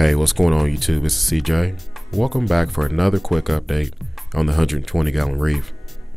Hey, what's going on YouTube? Is CJ. Welcome back for another quick update on the 120 gallon reef.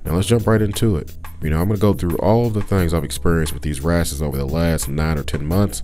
Now let's jump right into it. You know, I'm going to go through all of the things I've experienced with these wrasses over the last 9 or 10 months.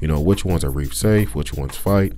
You know, which ones are reef safe, which ones fight,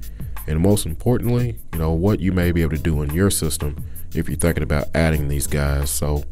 and most importantly, you know, what you may be able to do in your system if you're thinking about adding these guys. So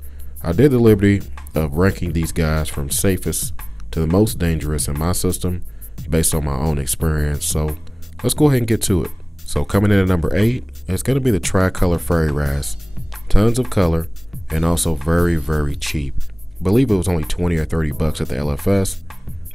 I did the liberty of ranking these guys from safest to the most dangerous in my system based on my own experience. So let's go ahead and get to it. So coming in at number eight, it's going to be the tricolor fairy wrasse. Tons of color and also very, very cheap. I believe it was only 20 or 30 bucks at the LFS.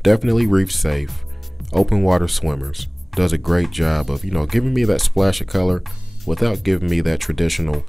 Definitely reef safe. Open water swimmers. Does a great job of, you know, giving me that splash of color without giving me that traditional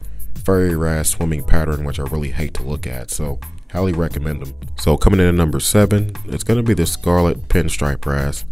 fairy wrasse swimming pattern, which I really hate to look at. So highly recommend them. So coming in at number seven, it's going to be the Scarlet Pinstripe Wrasse.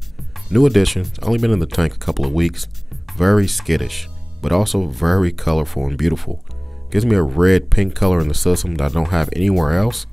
New addition, only been in the tank a couple of weeks. Very skittish, but also very colorful and beautiful. Gives me a red pink color in the system that I don't have anywhere else.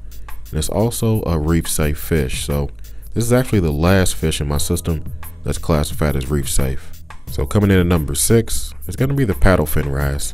And it's also a reef safe fish. So this is actually the last fish in my system that's classified as reef safe. So coming in at number six, it's going to be the paddlefin wrasse.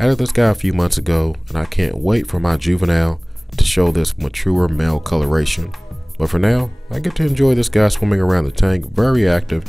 Added this guy a few months ago, and I can't wait for my juvenile to show this mature male coloration. But for now, I get to enjoy this guy swimming around the tank, very active,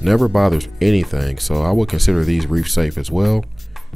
never bothers anything, so I would consider these reef safe as well,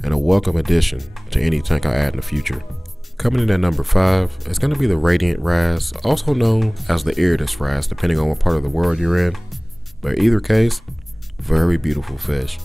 and a welcome addition to any tank I add in the future. Coming in at number 5 is going to be the Radiant Wrasse, also known as the Iridis Wrasse, depending on what part of the world you're in. But either case, very beautiful fish.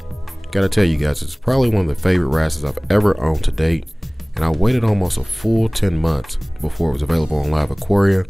Gotta tell you guys, it's probably one of the favorite wrasses I've ever owned to date, and I waited almost a full 10 months before it was available on Live Aquaria,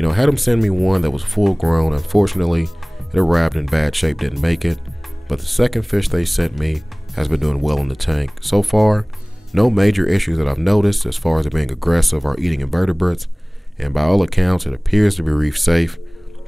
you know, had them send me one that was full grown. Unfortunately, it arrived in bad shape, didn't make it. But the second fish they sent me has been doing well in the tank. So far, no major issues that I've noticed as far as it being aggressive or eating invertebrates. And by all accounts, it appears to be reef safe,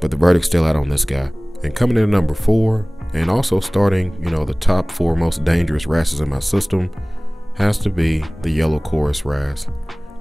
but the verdict's still out on this guy. And coming in at number four, and also starting, you know, the top four most dangerous wrasses in my system, has to be the yellow coris wrasse.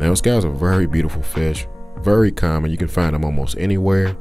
Now, this guy's a very beautiful fish, very common. You can find them almost anywhere.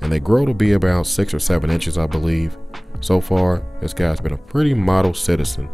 And they grow to be about six or seven inches, I believe. So far, this guy's been a pretty model citizen.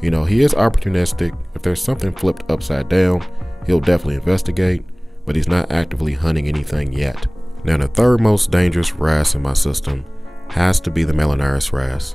You know, he is opportunistic. If there's something flipped upside down, he'll definitely investigate, but he's not actively hunting anything yet. Now, the third most dangerous wrasse in my system has to be the Melanurus wrasse.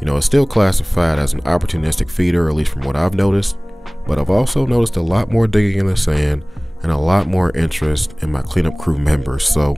You know, it's still classified as an opportunistic feeder, at least from what I've noticed, but I've also noticed a lot more digging in the sand and a lot more interest in my cleanup crew members. So,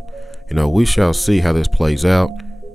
you know, we shall see how this plays out.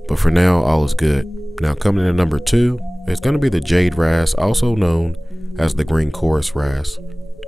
But for now, all is good. Now, coming in at number two, it's going to be the Jade Wrasse, also known as the Green Coris Wrasse.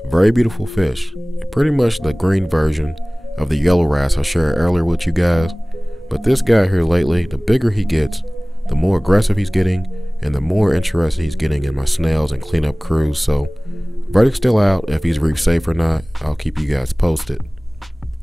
Very beautiful fish. Pretty much the green version of the yellow wrasse I shared earlier with you guys. But this guy here lately, the bigger he gets, the more aggressive he's getting, and the more interested he's getting in my snails and cleanup crews. So Verdict still out. If he's reef safe or not, I'll keep you guys posted.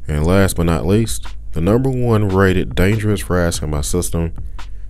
And last but not least, the number one rated dangerous wrasse in my system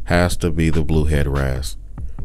has to be the bluehead wrasse.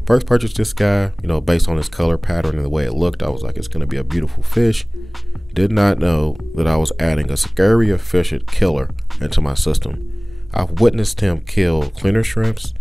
First purchased this guy, you know, based on his color pattern and the way it looked, I was like, it's going to be a beautiful fish. Did not know that I was adding a scary efficient killer into my system. I've witnessed him kill cleaner shrimps,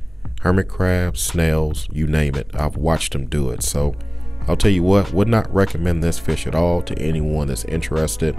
hermit crabs, snails, you name it. I've watched him do it. So I'll tell you what, would not recommend this fish at all to anyone that's interested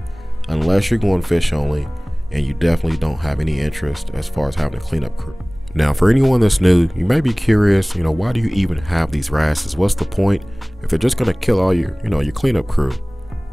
unless you're going fish only and you definitely don't have any interest as far as having a cleanup crew. Now, for anyone that's new, you may be curious, you know, why do you even have these wrasses? What's the point if they're just going to kill all your, you know, your cleanup crew?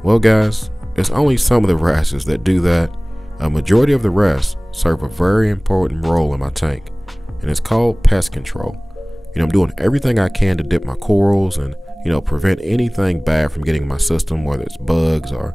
Well, guys, it's only some of the wrasses that do that. A majority of the rest serve a very important role in my tank, and it's called pest control. You know, I'm doing everything I can to dip my corals and you know, prevent anything bad from getting my system, whether it's bugs or,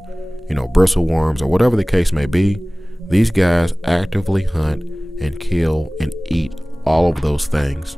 you know, bristle worms or whatever the case may be. These guys actively hunt and kill and eat all of those things.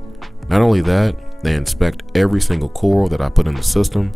Not only that, they inspect every single coral that I put in the system,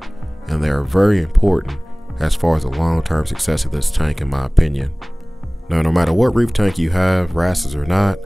and they are very important as far as the long-term success of this tank in my opinion. Now, no matter what reef tank you have, wrasses or not,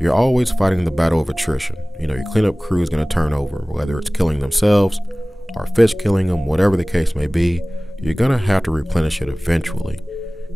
you're always fighting the battle of attrition. You know, your cleanup crew is going to turn over, whether it's killing themselves or fish killing them, whatever the case may be, you're going to have to replenish it eventually.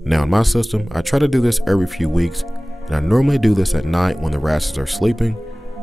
Now, in my system, I try to do this every few weeks, and I normally do this at night when the wrasses are sleeping.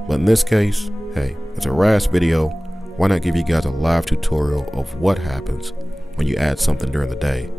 But in this case, hey, it's a wrasse video. why not give you guys a live tutorial of what happens when you add something during the day.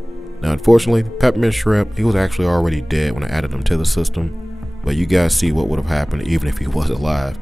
Now, unfortunately, peppermint shrimp, he was actually already dead when I added him to the system, but you guys see what would have happened even if he was alive.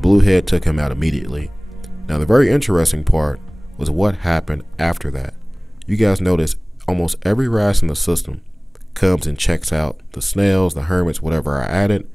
Bluehead took him out immediately. Now, the very interesting part was what happened after that. You guys notice almost every wrasse in the system comes and checks out the snails, the hermits, whatever I added,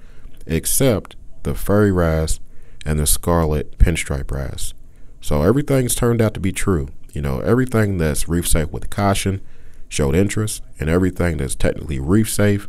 except the fairy wrasse and the scarlet pinstripe wrasse. So everything's turned out to be true. You know, everything that's reef safe with caution showed interest, and everything that's technically reef safe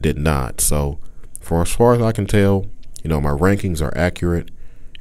did not. So, for as far as I can tell, you know, my rankings are accurate.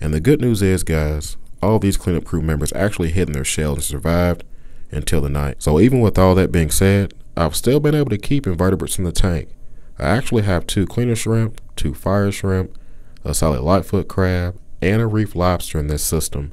And the good news is, guys, all these cleanup crew members actually hid in their shells and survived until the night. So even with all that being said, I've still been able to keep invertebrates in the tank. I actually have two cleaner shrimp, two fire shrimp, a sally lightfoot crab, and a reef lobster in this system.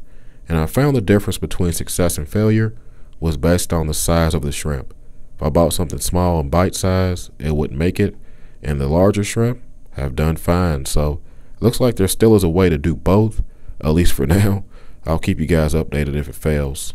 And I found the difference between success and failure was based on the size of the shrimp. If I bought something small and bite size, it wouldn't make it. And the larger shrimp have done fine. So it looks like there still is a way to do both, at least for now. I'll keep you guys updated if it fails.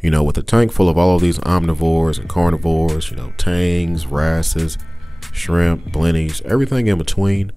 You know, with a tank full of all of these omnivores and carnivores, you know, tangs, wrasses, shrimp, blennies, everything in between,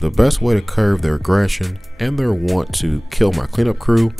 the best way to curb their aggression and their want to kill my cleanup crew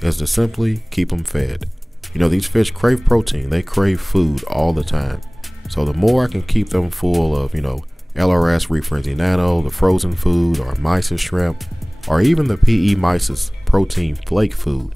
is to simply keep them fed. You know, these fish crave protein, they crave food all the time. So the more I can keep them full of, you know, LRS Reef Nano, the frozen food, or mysis shrimp, or even the PE mysis protein flake food,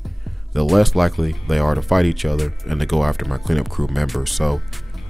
the less likely they are to fight each other and to go after my cleanup crew members. So,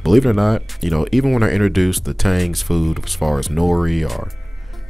believe it or not, you know, even when I introduce the Tang's food as far as nori or,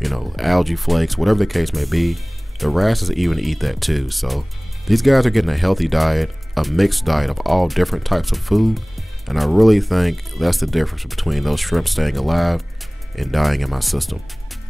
you know, algae flakes, whatever the case may be, the wrasses even eat that too. So, these guys are getting a healthy diet, a mixed diet of all different types of food, and I really think that's the difference between those shrimp staying alive and dying in my system.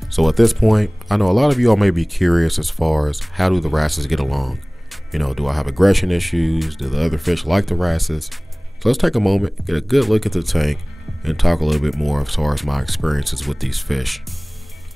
So at this point, I know a lot of you all may be curious as far as how do the wrasses get along. You know, do I have aggression issues? Do the other fish like the wrasses? So let's take a moment, get a good look at the tank, and talk a little bit more as far as my experiences with these fish.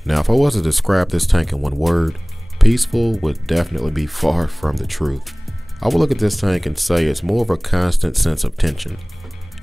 Now, if I was to describe this tank in one word, peaceful would definitely be far from the truth. I would look at this tank and say it's more of a constant sense of tension.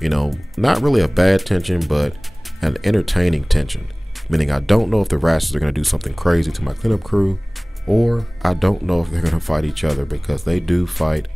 You know, not really a bad tension, but an entertaining tension, meaning I don't know if the wrasses are going to do something crazy to my cleanup crew, or I don't know if they're going to fight each other because they do fight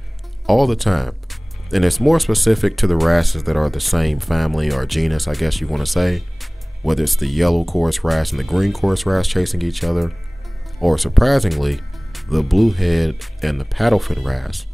all the time. And it's more specific to the wrasses that are the same family or genus, I guess you want to say, whether it's the yellow coris wrasse and the green coris wrasse chasing each other, or surprisingly, the bluehead and the paddlefin wrasse.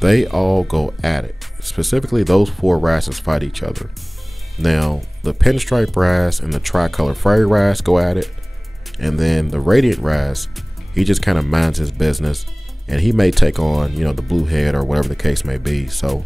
They all go at it. Specifically, those four wrasses fight each other. Now, the pinstripe wrasse and the tricolor fairy wrasse go at it, and then the radiant wrasse he just kind of minds his business and he may take on, you know, the blue head or whatever the case may be. So,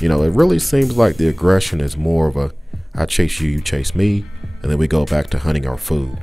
you know, it really seems like the aggression is more of a I chase you, you chase me, and then we go back to hunting our food.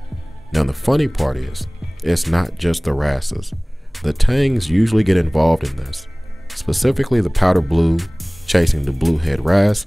Now, the funny part is, it's not just the wrasses. The tangs usually get involved in this, specifically the powder blue chasing the blue head wrasse.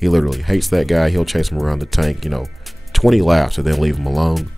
He literally hates that guy. He'll chase him around the tank, you know, 20 laps and then leave him alone.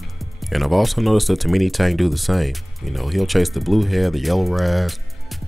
And I've also noticed that Tomini Tang do the same. You know, he'll chase the blue hair, the yellow wrasse,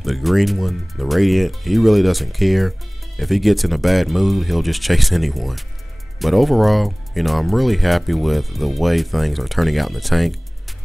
the green one, the radiant. He really doesn't care. If he gets in a bad mood, he'll just chase anyone. But overall, you know, I'm really happy with the way things are turning out in the tank.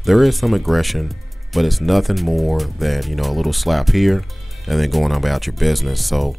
There is some aggression, but it's nothing more than, you know, a little slap here and then going about your business. So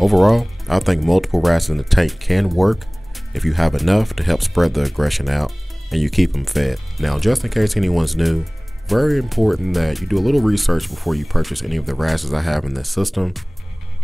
overall, I think multiple wrasses in the tank can work if you have enough to help spread the aggression out and you keep them fed. Now, just in case anyone's new, very important that you do a little research before you purchase any of the wrasses I have in this system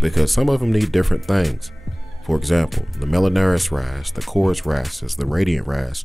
because some of them need different things. For example, the Melanurus wrasse, the Coris wrasses, the Radiant wrasse,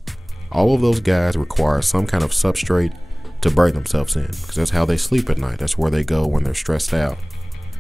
all of those guys require some kind of substrate to burn themselves in because that's how they sleep at night. That's where they go when they're stressed out.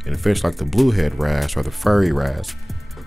And fish like the bluehead wrasse or the fairy wrasse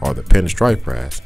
or the pinstripe wrasse,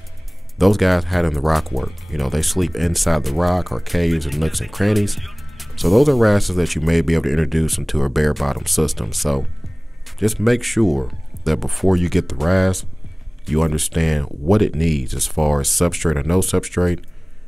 those guys had in the rock work. You know, they sleep inside the rock or caves and nooks and crannies. So those are wrasses that you may be able to introduce into a bare bottom system. So just make sure that before you get the wrasse, you understand what it needs as far as substrate or no substrate,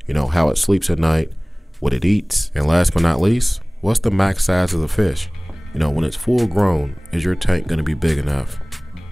you know, how it sleeps at night, what it eats, and last but not least, what's the max size of the fish? You know, when it's full grown, is your tank going to be big enough?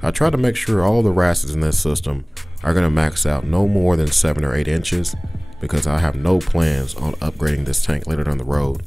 I try to make sure all the wrasses in this system are going to max out no more than 7 or 8 inches because I have no plans on upgrading this tank later down the road.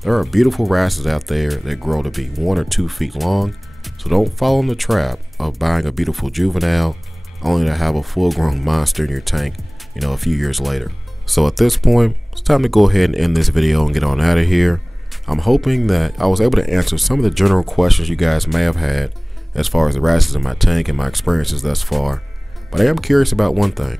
There are beautiful wrasses out there that grow to be 1 or 2 feet long, so don't fall in the trap of buying a beautiful juvenile only to have a full grown monster in your tank, you know, a few years later. So at this point, it's time to go ahead and end this video and get on out of here. I'm hoping that I was able to answer some of the general questions you guys may have had as far as the wrasses in my tank and my experiences thus far. But I am curious about one thing.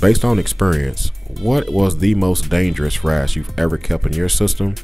Based on experience, what was the most dangerous wrasse you've ever kept in your system?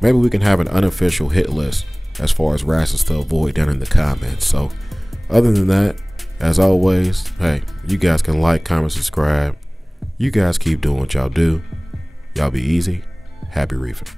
Maybe we can have an unofficial hit list as far as wrasses to avoid down in the comments. So other than that, as always, hey, you guys can like, comment, subscribe. You guys keep doing what y'all do. Y'all be easy. Happy reefing.